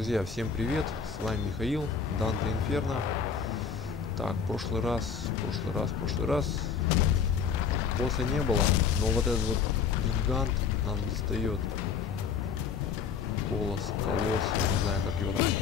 Друзья, всем привет! С вами Михаил, Данте Инферно. Так, прошлый раз, прошлый раз, прошлый раз босса не было, но вот этот вот гигант нам достает голос, колосс, не знаю, как его назвать.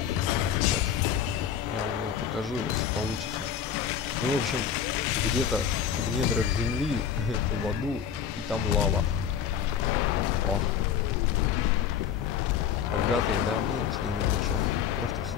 Я вам его покажу, если получится. Ну, в общем, где-то в недрах земли, в аду, и там лава. О. Рогатые, да, ну, с ними ничего. Просто с.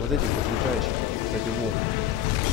Вот этих вот летающих, кстати, вот,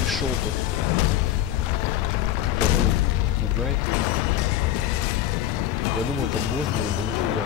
пришел тут. Пугает. Я думаю, это босс, но нифига.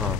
Ага.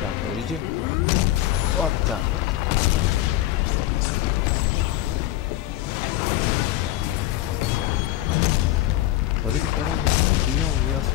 Так, подождите. Вот так.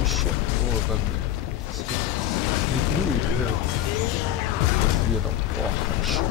Освещает. О, как светлюет да. светом. О, хорошо.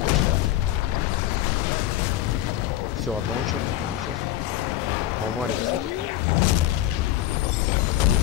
Все, одного черта. Сейчас. Поварится.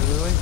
Давай.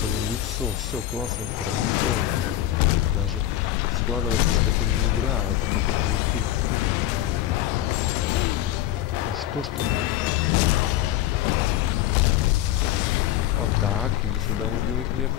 Блин, лицо, все классно. Даже складывается, что это не игра, а это не Что ж ты? Так, и сюда убил хлеб.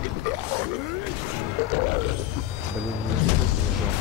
Блин, не нажал.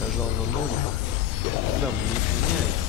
Нажал на ногу. Да, мне не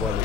Well,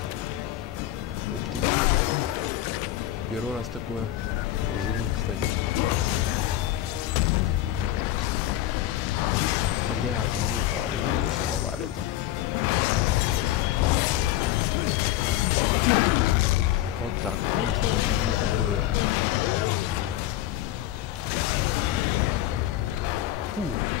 Фу.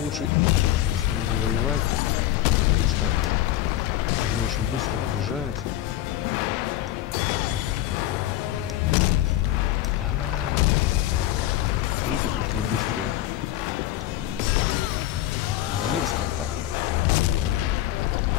Лучше не воевать, потому что думаешь, очень быстро.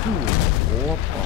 Фу, Опа.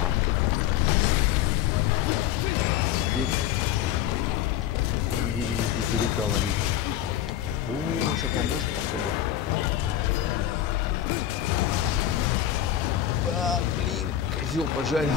Ловить. О, сейчас поможет Блин, козел пожарил.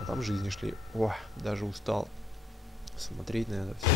А там жизни шли. О, даже устал смотреть на это все.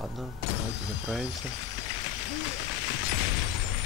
Ладно, давайте заправимся.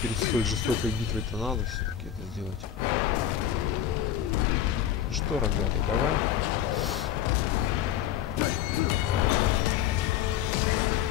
Перед столь жестокой битвой-то надо все-таки это сделать. Что, рогатый, давай.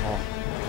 О,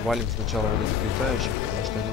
валим сначала вот этих летающих, потому что они...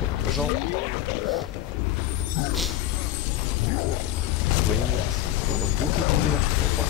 тут пожал. Своими воздухами. Опа.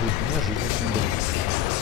Будет неожиданно. Очень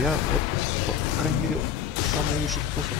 Я вот, по крайней мере, самый лучший способ.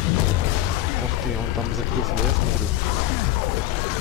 Ух ты, он там закрылся, я смотрю.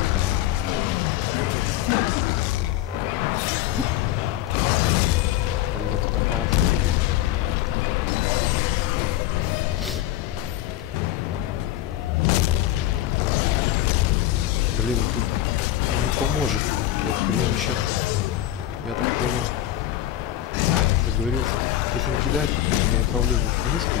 Если он кидает на управление книжку, и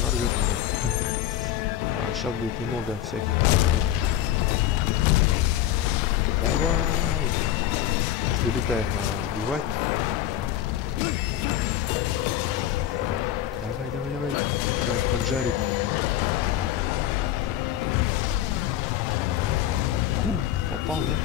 она рвет. А сейчас будет много всяких. Давай. Вылетает надо сбивать. Давай, давай, давай. Давай, поджарить. Попал, да?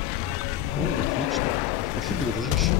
Ну, отлично. Спасибо, дружище.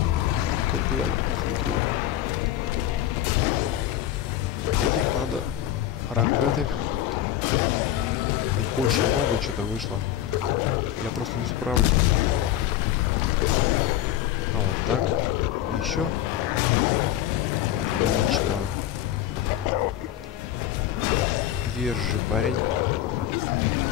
Как реально. Ракеты. Очень много что-то вышло. Я просто не справлюсь. А вот так. Еще. Отлично. Держи, парень.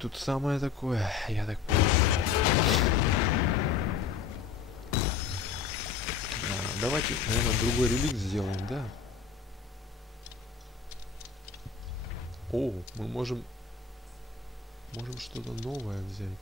Тут самое такое, я так понял. Да, давайте, наверное, другой реликт сделаем, да? О, мы можем... Можем что-то новое взять.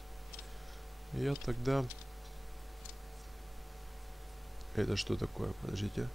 Я тогда... Это что такое? Подождите.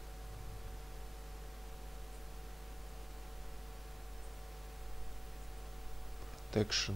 Protection.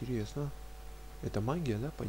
Интересно. Это магия, да, по?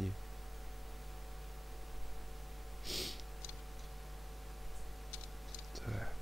Так.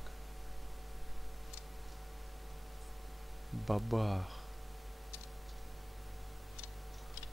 Бабах.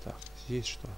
Так, здесь что?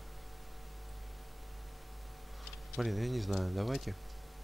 Блин, я не знаю, давайте.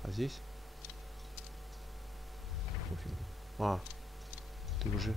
А здесь? Пофигу. А, ты уже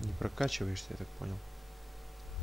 не прокачиваешься, я так понял.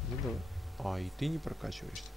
Ну давай. А, и ты не прокачиваешься.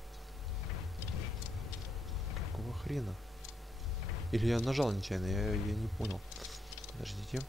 Какого хрена? Или я нажал нечаянно, я, я не понял. Подождите.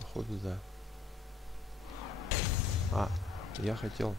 Походу, да. А, я хотел.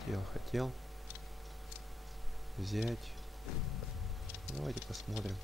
Хотел, хотел. Взять. Давайте посмотрим.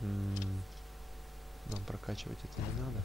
Нам прокачивать это не надо.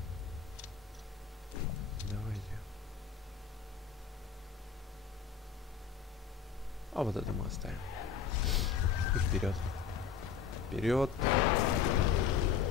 Давайте. А вот это мы оставим. И вперед. Вперед.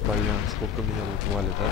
Блин, сколько меня тут валит, а?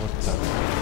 Вот так.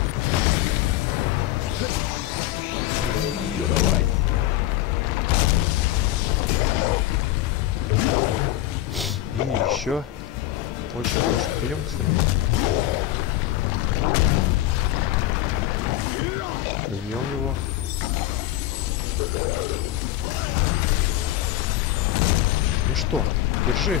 Что, держи.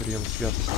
Прием святости.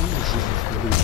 Ну, жизнь.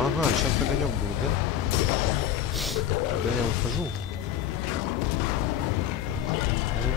Ага, сейчас огонек будет, да? Когда я ухожу.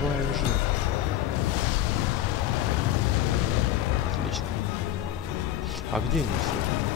Давай уже. Отлично. А где они все?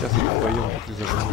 Сейчас их вдвоем ты зажму.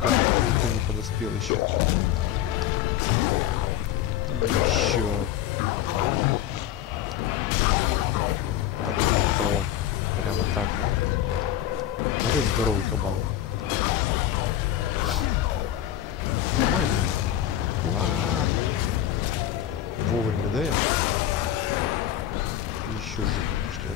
Как никто не подоспел еще. Еще.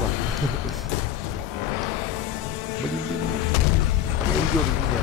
Ладно. Блин, уйдет меня.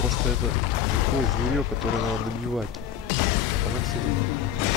Просто это такое зверье, которое надо добивать. Она, кстати,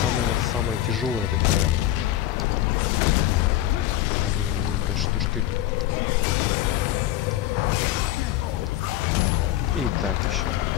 самая, самая тяжелая такая. Да что ж ты. И так еще.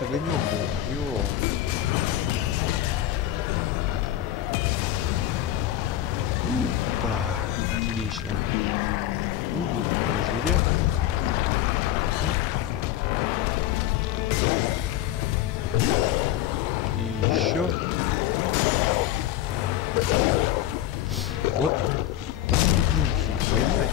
А,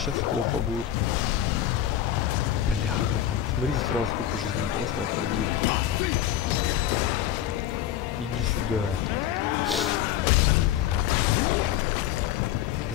сейчас плохо будет. Бля, смотри, сразу сколько жизни просто отходили. Иди сюда.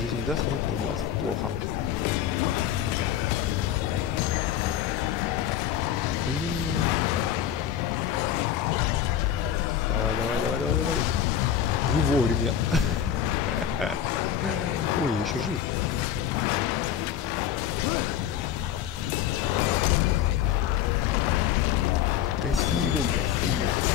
Жизнь даст, но не даст. Плохо. Вовремя. Ой, еще жив.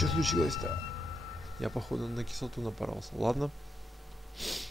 Что случилось-то? Я, походу, на кислоту напоролся. Ладно.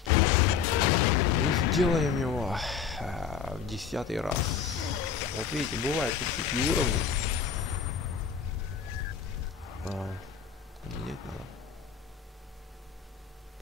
Ну, сделаем его а, в десятый раз. Вот видите, бывают такие уровни. А, менять надо.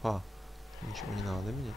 А, ничего не надо менять.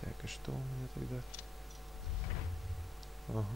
Так, и что у меня тогда? Ага.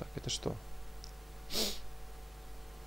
Так, это что?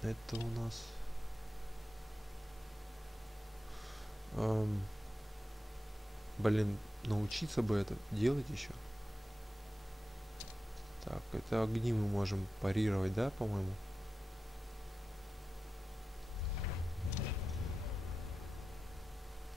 Это у нас... Эм, блин, научиться бы это делать еще. Так, это огни мы можем парировать, да, по-моему?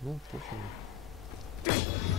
Ну, пофигу.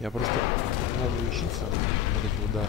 Я просто надо учиться вот эти удары.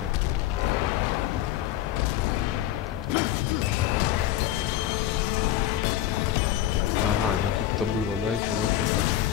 Ага, ну тут-то было, да, еще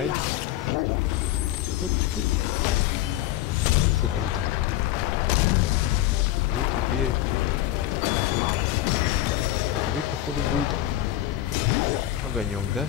Давай. походу будет огонек, да?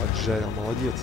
Поджарил, молодец.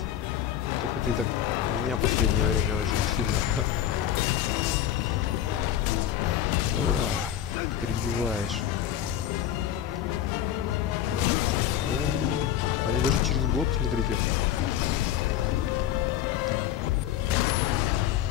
Прибиваешь. Они даже через блок, смотрите.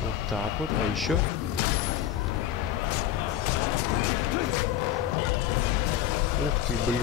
Вот так вот, а еще. Ух ты, блин.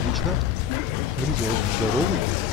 Отлично. Он здоровый.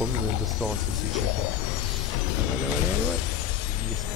Я думал, по мне он достался сейчас. Давай, давай, давай, давай. Есть.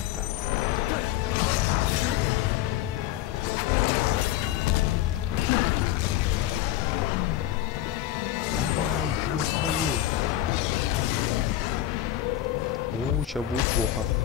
Ну, сейчас будет плохо.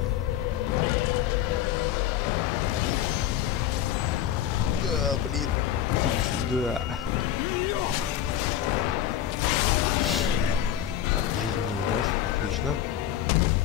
Отлично.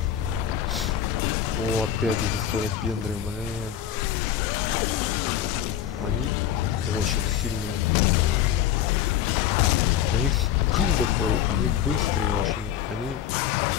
О, опять эти скоропендры, блин. Они очень сильные. У них скилл такой, они быстрые очень. Они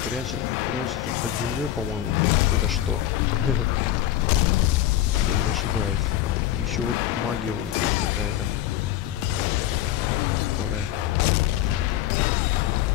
прячут, прячутся под землей, по-моему. Это что? Я не ошибаюсь. Еще вот магия вот какая-то.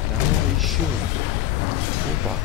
Давай еще. Опа.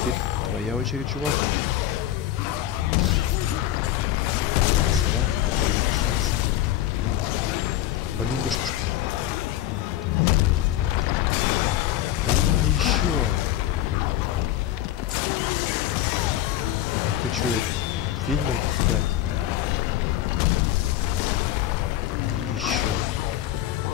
Теперь твоя очередь, чувак.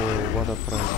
Надо вода праздник.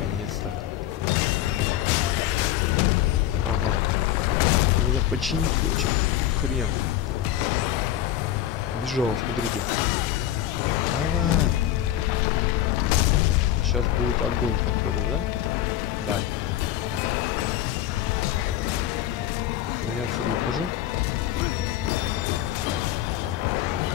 Наконец-то. Ага. Меня починить хочет. Хрен. Бежал, смотрите. Давай. Сейчас будет огонь,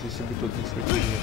нахожусь, если бы тот не схватил меня.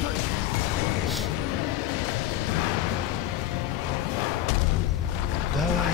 Давай.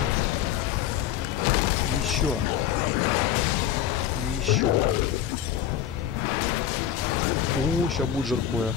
Еще. Еще. О, сейчас будет жаркое.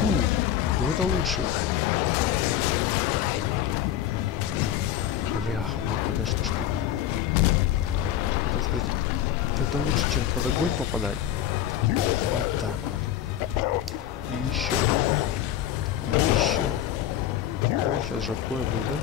Фу, ну это лучше. Это лучше, чем под огонь попадать. Вот так. И еще. И еще. Сейчас жаркое будет?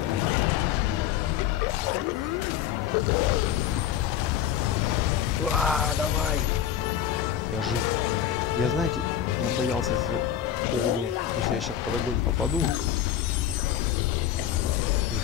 А, давай! Я жив. Я, знаете, я боялся, если, если я сейчас под огонь попаду, не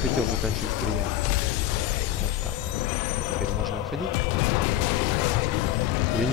хотел заканчивать стрелять.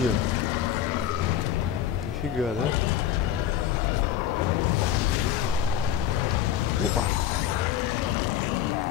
Или нет? Нифига, да? Опа.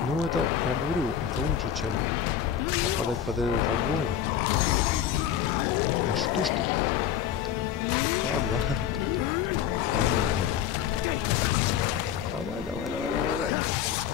Ну это, я говорю, это лучше, чем попадать под этот огонь. А что ж ты? Ладно. Давай, давай, давай, давай, что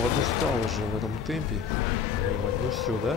подустал уже в этом темпе. Ну все, да?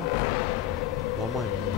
Ломай меня.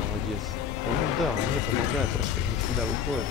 Молодец. Ну да, он мне помогает, просто не всегда выходит.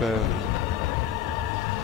Притом такая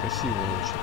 красивая очень.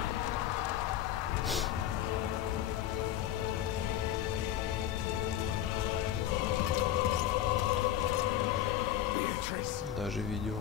Даже видео.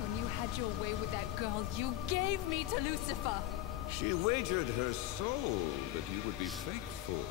When you had your way with that girl, you gave me to Lucifer. She wagered her soul that you would be faithful.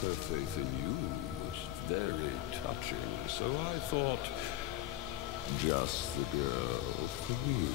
Her faith in you was very touching, so I thought, just the girl for me.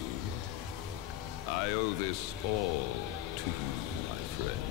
I owe this all to you, my friend.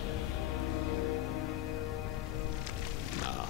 Now,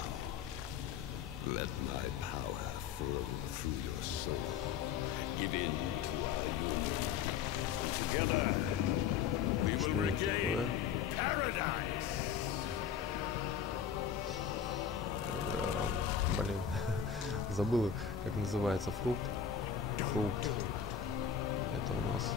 let my power flow through your soul. Give in to our union. Together, we will regain paradise. Забыл, как называется фрукт. Фрукт. Это у нас.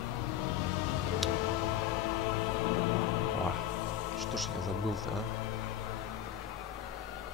А, что ж я забыл-то, а?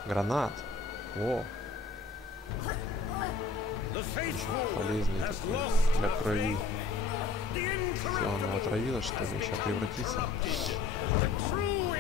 Гранат. О, полезный такой для крови. Все, incorruptible отравилось, что ли? Сейчас превратится. The true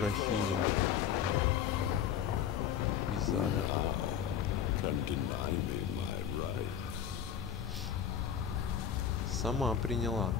графиня. Из ада. can deny me my rights. Сама приняла.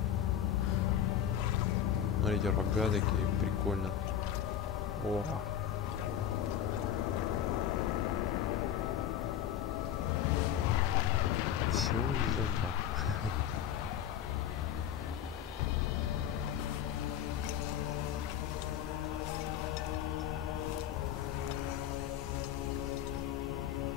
Смотрите, рога такие, прикольно. О.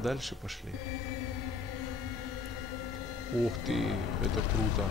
дальше пошли. Ух ты, это круто.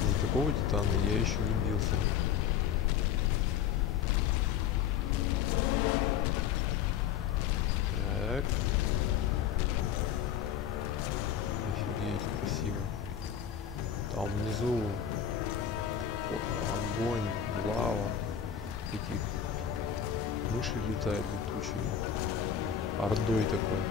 За такого титана я еще не бился.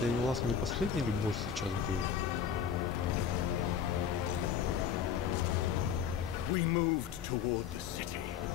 Последний у нас не последний ли босс сейчас был?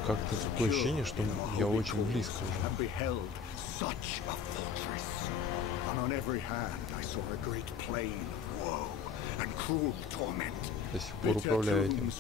Как-то такое ощущение, что я очень близко. До сих пор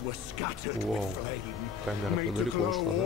with flame, Камера glow ушла, да?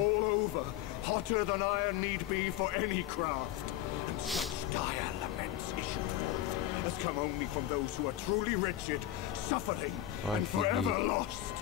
all over, hotter than iron need be for any craft. And such dire laments issued forth as come only from those who are truly wretched, suffering, and forever Офигеть. lost.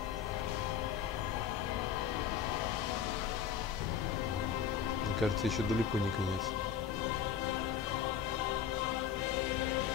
Мне кажется, еще далеко не конец.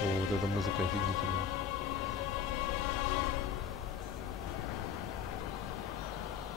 О, вот эта музыка офигительная.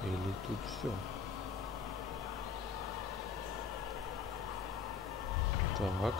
Или тут все. Так.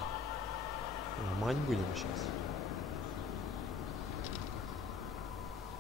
Ломать будем сейчас.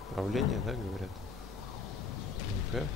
Управление, да, говорят? Ну-ка.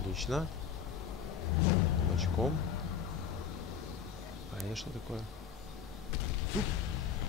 Отлично. Бочком. А это что такое?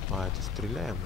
А, это стреляем.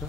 Ну-ка.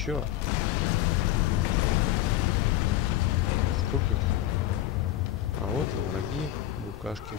Еще. Сколько? А вот и враги, букашки.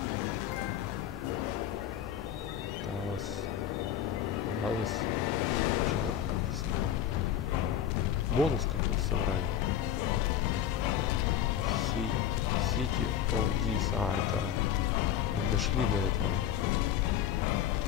Талос. Талос. Бонус какой-то собрали. City of this. А, это дошли до этого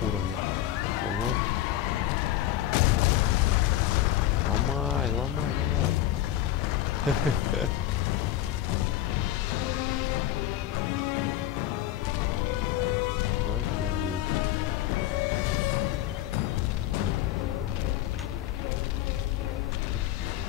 уровня.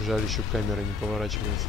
Жаль, еще камера не поворачивается.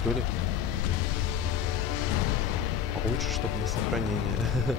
Что ли? Лучше, чтобы на сохранение.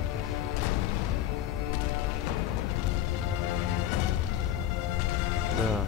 Да.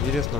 Интересно,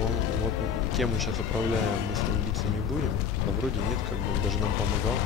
он, вот кем мы сейчас управляем, мы с ним биться не будем? Да вроде нет, как бы он даже нам помогал.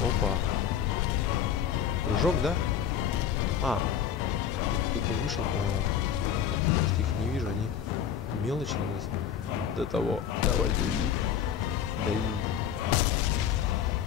Опа. Прыжок, да? А. Кто-то вышел, по-моему. Их не вижу, они мелочные у нас. До того. Давай, дави. Дави.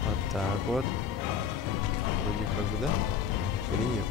Вот так вот. Вроде как бы, да? Или нет?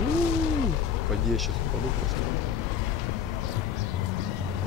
У-у-у. Поди, я сейчас упаду просто.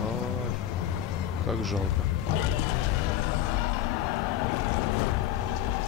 Ай, как жалко.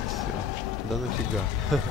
Все. Да нафига.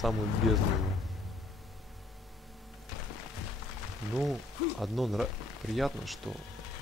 Самую бездну. Ну, одно нрав... приятно, что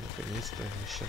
наконец-то я сейчас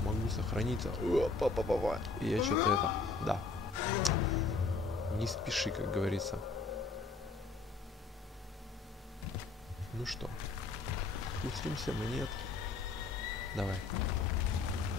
смогу сохраниться. Опа -па -па -па. И я что-то это... Да. Не спеши, как говорится. Ну что, спустимся мы нет. Давай.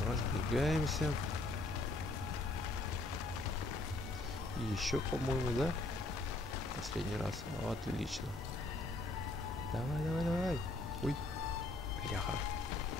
Разбегаемся. И еще, по-моему, да? Последний раз. Ну, отлично. Давай, давай, давай. Ой. Бляха.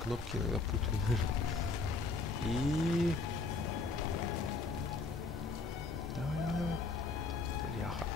Кнопки иногда путаю. И... Давай, давай, давай. Бляха.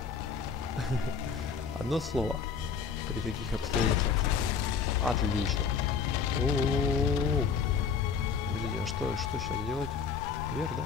Одно слово при таких обстоятельствах. Отлично. О -о -о -о. Подожди, а что, что сейчас делать? Вверх, да?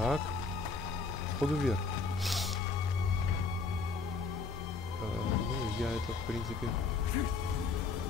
Так. Ходу вверх. Это, в принципе...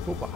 Опа.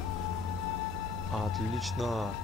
Отлично.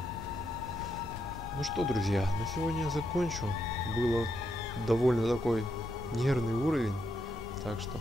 Ну что, друзья, на сегодня я закончу. Было довольно такой нервный уровень. Так что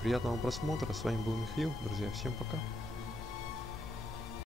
приятного просмотра. С вами был Михаил. Друзья, всем пока.